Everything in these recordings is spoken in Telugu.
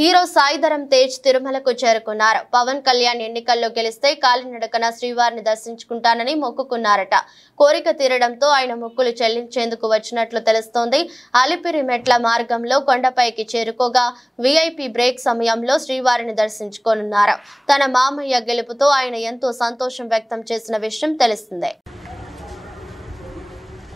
హీరో సాయిధరం తేజ్ తిరుమలకు చేరుకున్నారు పవన్ కళ్యాణ్ ఎన్నికల్లో గెలిస్తే కాలినడకన శ్రీవారిని దర్శించుకుంటానని మొక్కుకున్నారట కోరిక తీరడంతో ఆయన మొక్కులు చెల్లించేందుకు వచ్చినట్లు తెలుస్తోంది అలిపిరి మెట్ల మార్గంలో కొండపైకి చేరుకోగా వీఐపీ బ్రేక్ సమయంలో శ్రీవారిని దర్శించుకోనున్నారు తన మామయ్య గెలుపుతో ఆయన ఎంతో సంతోషం వ్యక్తం చేసిన విషయం తెలిసిందే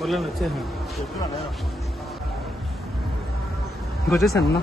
원래는 వచ్చేసాను ఇంక వచ్చేసాను అన్న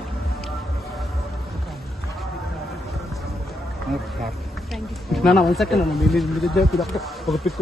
నా వన్ సెకండ్ అన్న మీరు మీ దగ్గర ఇది ఒకటి ఒక పిక్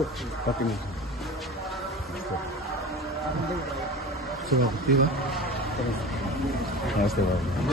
ఓకే చూడాలి ನಮಸ್ತೆ Babu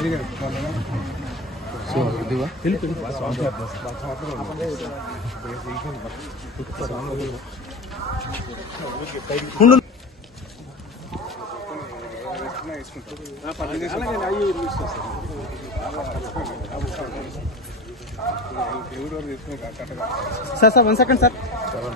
sir sir one second sir seven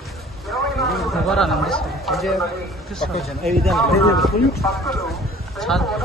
Bara nam this occasion. చాలా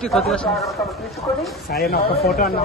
కొద్దిగా సాయి ఒక ఫోటో అన్నా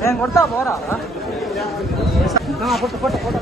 నేను కొడతా పోరా కొట్టు కొట్టు కొట్టు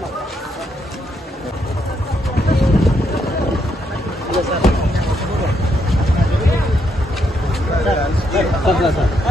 算算算。